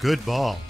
Good ball.